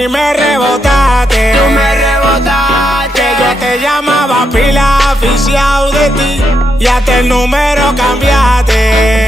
Mí me rebotaste. Tú me rebotaste. Yo te llamaba pila oficial de ti. Y hasta el número cambiaste.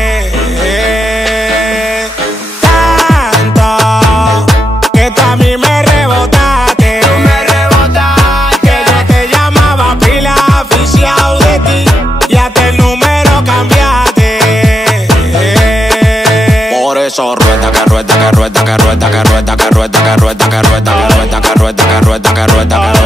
Eso rueda, que rueda, que rueda, que rueda, que rueda, que rueda, que rueda, que rueda, que rueda, que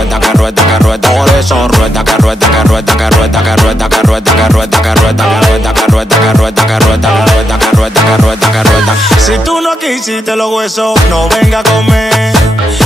rueda, que rueda, que rueda, que rueda, que rueda, que rueda, que rueda. Si tú no quisiste los huesos, no venga a comer.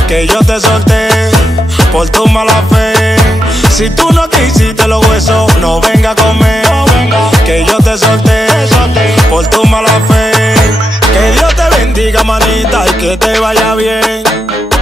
Que yo te solté por tu mala fe. Si tú no quisiste los huesos, no venga a comer. Bendiga, manita, y que te vaya bien.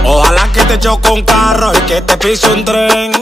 Ojalá que te choque un carro y que te pise un tren.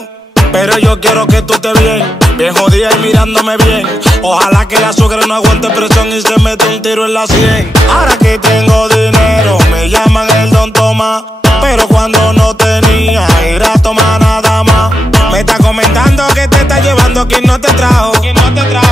Pero yo quiero que tú estés bien, bien jodida y mirándome bien. Ojalá que la suegra no aguante presión y se mete un tiro en la sien. Ahora que tengo dinero, me llaman el don Tomás. Pero cuando no tenía, ir a tomar nada más. Me está comentando que te está llevando quien no te trajo.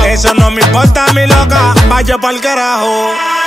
Eso no me importa, mi loca, vaya pa'l carajo.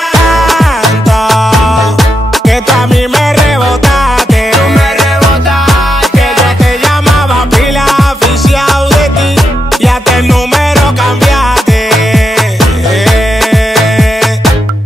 Que tú a mí me rebotaste. Tú me rebotaste. Que yo te llamaba pila oficial de ti y hasta el número cambiaste.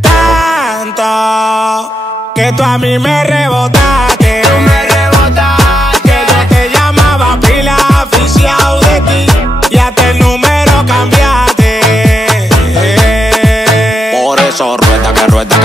Tanto que tú a mí me rebotaste.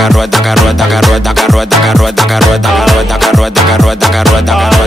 Rueda, que rueda, que rueda, que rueda, que rueda, que rueda, que rueda, que rueda, que rueda, que rueda, que rueda, que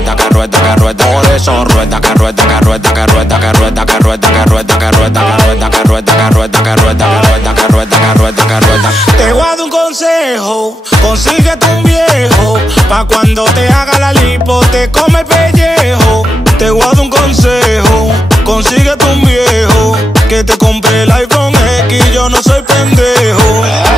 rueda, que rueda, que rueda, que rueda, que rueda. Te voy a dar un consejo, consíguete un viejo, pa' cuando te haga la lipo te come el pellejo.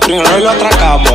Primero lo atracamos.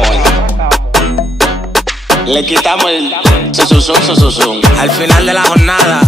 Le quitamos el susuzum, susuzum. Al final de la jornada,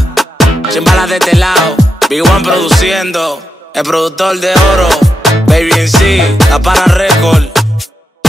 sin de este lado, Big One produciendo, el productor de oro, Baby en sí, la para record,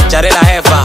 Chari la jefa,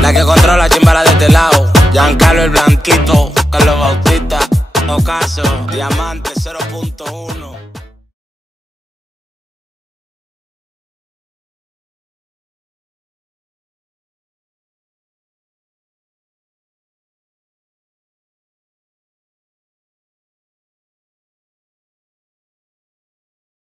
la que controla chimbala de este lado, Giancarlo el Blanquito, Carlos Bautista, Ocaso, Diamante 0.1.